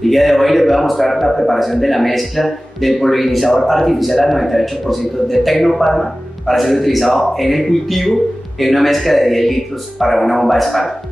El día de hoy les voy a mostrar la preparación de la mezcla del polinizador artificial al 98% de Tecnopalma para ser utilizado en el cultivo en una mezcla de 10 litros para una bomba de espalda.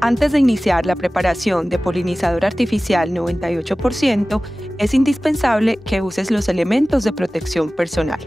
Antes de iniciar la preparación de polinizador artificial 98%, es indispensable que uses los elementos de protección personal.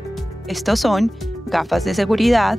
Estos son gafas de seguridad,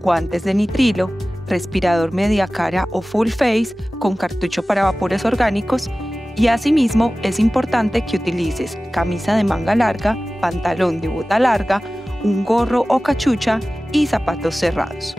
guantes de nitrilo, respirador media cara o full face con cartucho para vapores orgánicos y asimismo es importante que utilices camisa de manga larga, pantalón de bota larga, un gorro o cachucha y zapatos cerrados.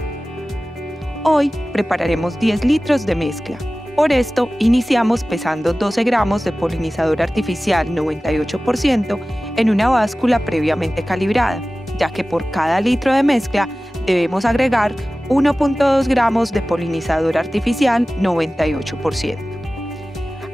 Hoy prepararemos 10 litros de mezcla. Por esto, iniciamos pesando 12 gramos de polinizador artificial 98% en una báscula previamente calibrada, ya que por cada litro de mezcla debemos agregar 1.2 gramos de polinizador artificial 98%.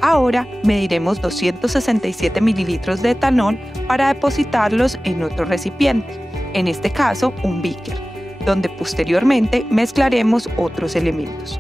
Ahora mediremos 267 mililitros de etanol para depositarlos en otro recipiente, en este caso un beaker, donde posteriormente mezclaremos otros elementos.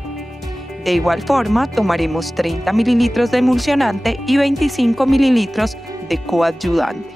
De igual forma, tomaremos 30 mililitros de emulsionante y 25 mililitros de coadyuvante.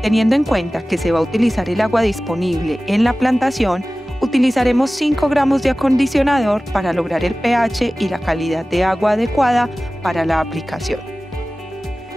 Teniendo en cuenta que se va a utilizar el agua disponible en la plantación, utilizaremos 5 gramos de acondicionador para lograr el pH y la calidad de agua adecuada para la aplicación.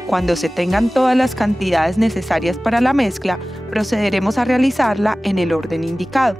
Cuando se tengan todas las cantidades necesarias para la mezcla, procederemos a realizarla en el orden indicado.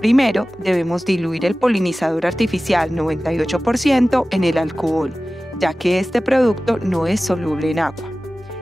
Primero, debemos diluir el polinizador artificial 98% en el alcohol, ya que este producto no es soluble en agua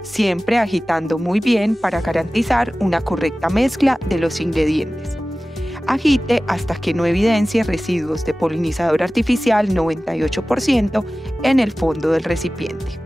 siempre agitando muy bien para garantizar una correcta mezcla de los ingredientes. Agite hasta que no evidencie residuos de polinizador artificial 98% en el fondo del recipiente.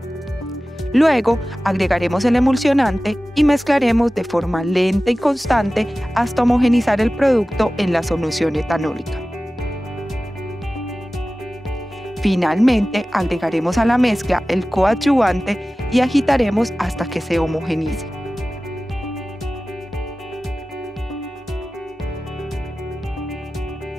Luego agregaremos el emulsionante y mezclaremos de forma lenta y constante hasta homogenizar el producto en la solución etanólica. Finalmente agregaremos a la mezcla el coadyuvante y agitaremos hasta que se homogenice.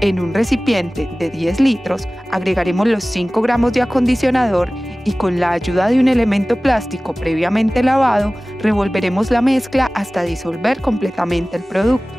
En un recipiente de 10 litros agregaremos los 5 gramos de acondicionador y con la ayuda de un elemento plástico previamente lavado revolveremos la mezcla hasta disolver completamente el producto.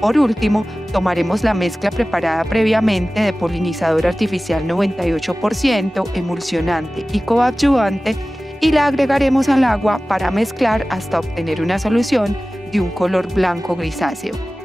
Por último, tomaremos la mezcla preparada previamente de polinizador artificial 98%, emulsionante y coadyuvante y la agregaremos al agua para mezclar hasta obtener una solución de un color blanco grisáceo.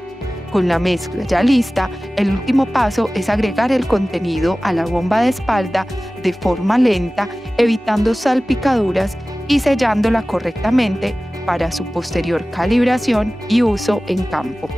Con la mezcla ya lista, el último paso es agregar el contenido a la bomba de espalda de forma lenta, evitando salpicaduras y sellándola correctamente para su posterior calibración y uso en campo.